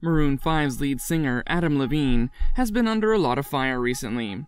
Maroon 5's lead singer, Adam Levine, has been under a lot of fire recently.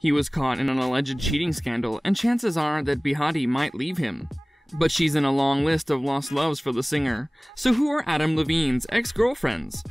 He was caught in an alleged cheating scandal, and chances are that Behati might leave him. But she's in a long list of lost loves for the singer. So who are Adam Levine's ex-girlfriends?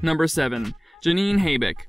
Number 7. Janine Habeck.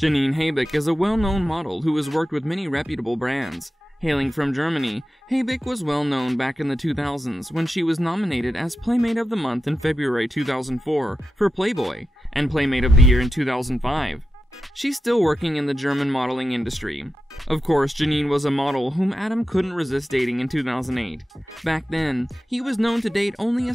Janine Habeck is a well-known model who has worked with many reputable brands. Hailing from Germany, Habeck was well known back in the 2000s when she was nominated as Playmate of the Month in February 2004 for Playboy and Playmate of the Year in 2005. She's still working in the German modeling industry. Of course, Janine was a model whom Adam couldn't resist dating in 2008. Back then, he was known to date only a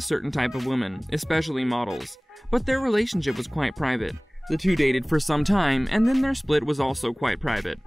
certain type of women, especially models. But their relationship was quite private. The two dated for some time, and then their split was also quite private.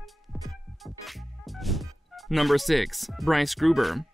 Number 6. Bryce Gruber.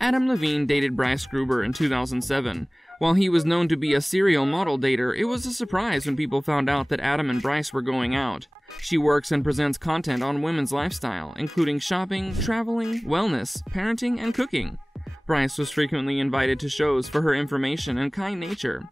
Adam Levine dated Bryce Gruber in 2007. While he was known to be a serial model dater, it was a surprise when people found out that Adam and Bryce were going out. She works and presents content on women's lifestyle, including shopping, traveling, wellness, parenting, and cooking. Bryce was frequently invited to shows for her information and kind nature.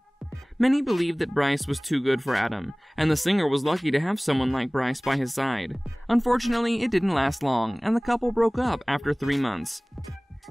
Many believed that Bryce was too good for Adam, and the singer was lucky to have someone like Bryce by his side. Unfortunately, it didn't last long, and the couple broke up after three months.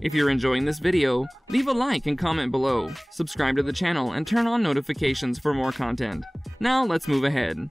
If you're enjoying this video, leave a like and comment below, subscribe to the channel, and turn on notifications for more content. Now let's move ahead.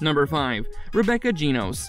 Number 5. Rebecca Genos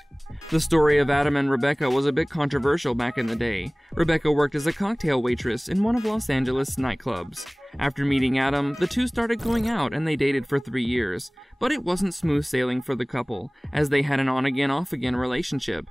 the story of Adam and Rebecca was a bit controversial back in the day. Rebecca worked as a cocktail waitress in one of Los Angeles' nightclubs. After meeting Adam, the two started going out and they dated for three years. But it wasn't smooth sailing for the couple, as they had an on again off again relationship.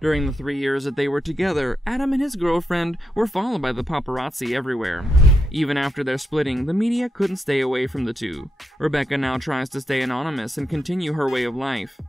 During the three years that they were together, Adam and his girlfriend were followed by the paparazzi everywhere. Even after their splitting, the media couldn't stay away from the two. Rebecca now tries to stay anonymous and continue her way of life.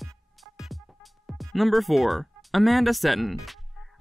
Number 4. Amanda Setton.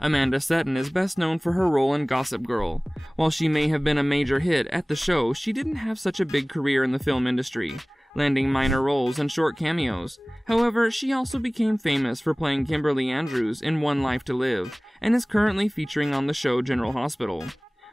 Amanda Setton is best known for her role in Gossip Girl. While she may have been a major hit at the show, she didn't have such a big career in the film industry, landing minor roles and short cameos. However, she also became famous for playing Kimberly Andrews in One Life to Live, and is currently featuring on the show General Hospital.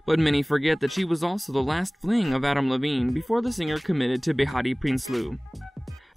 But many forget that she was also the last fling of Adam Levine before the singer committed to Behati Prinsloo.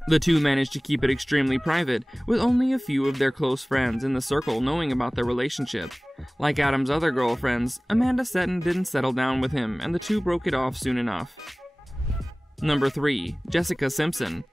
The two managed to keep it extremely private, with only a few of their close friends in the circle knowing about their relationship. Like Adam's other girlfriends, Amanda Setton didn't settle down with him, and the two broke it off soon enough. Number 3. Jessica Simpson.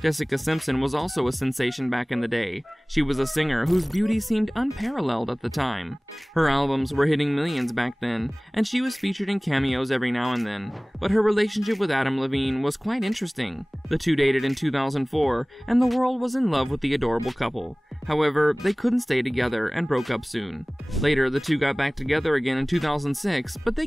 Jessica Simpson was also a sensation back in the day. She was a singer whose beauty seemed unparalleled at the time. Her albums were hitting millions back then, and she was featured in cameos every now and then. But her relationship with Adam Levine was quite interesting. The two dated in 2004, and the world was in love with the adorable couple. However, they couldn't stay together and broke up soon. Later, the two got back together again in 2006, but they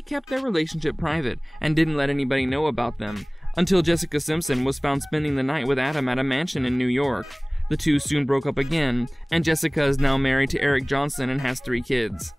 kept their relationship private and didn't let anybody know about them, until Jessica Simpson was found spending the night with Adam at a mansion in New York. The two soon broke up again, and Jessica is now married to Eric Johnson and has three kids.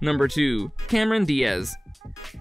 Number 2. Cameron Diaz.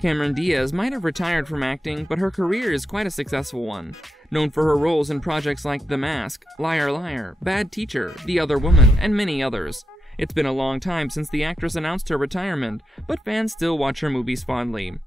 Cameron Diaz might have retired from acting, but her career is quite a successful one. Known for her roles in projects like The Mask, Liar Liar, Bad Teacher, The Other Woman, and many others. It's been a long time since the actress announced her retirement, but fans still watch her movies fondly.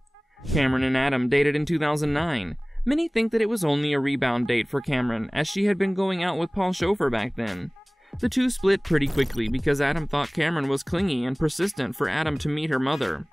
Cameron and Adam dated in 2009. Many think that it was only a rebound date for Cameron, as she had been going out with Paul Sculfor back then. The two split pretty quickly because Adam thought Cameron was clingy and persistent for Adam to meet her mother.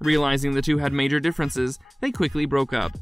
Realizing the two had major differences, they quickly broke up.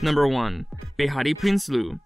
Number 1. Behati Prinsloo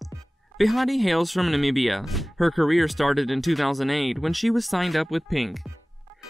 Behati hails from Namibia. Her career started in 2008 when she was signed up with Pink.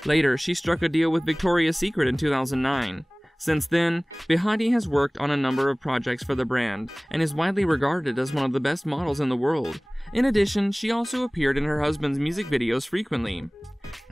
Later, she struck a deal with Victoria's Secret in 2009. Since then, Behati has worked on a number of projects for the brand and is widely regarded as one of the best models in the world. In addition, she also appeared in her husband's music videos frequently.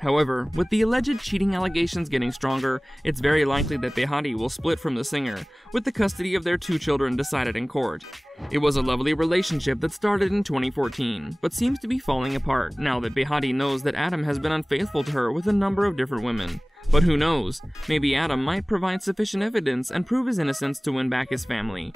However, with the alleged cheating allegations getting stronger, it's very likely that Behati will split from the singer, with the custody of their two children decided in court. It was a lovely relationship that started in 2014, but seems to be falling apart now that Behati knows that Adam has been unfaithful to her with a number of different women. But who knows, maybe Adam might provide sufficient evidence and prove his innocence to win back his family.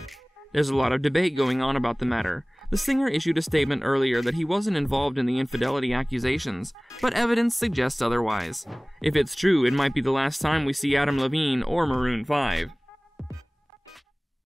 There's a lot of debate going on about the matter. The singer issued a statement earlier that he wasn't involved in the infidelity accusations, but evidence suggests otherwise. If it's true, it might be the last time we see Adam Levine or Maroon 5.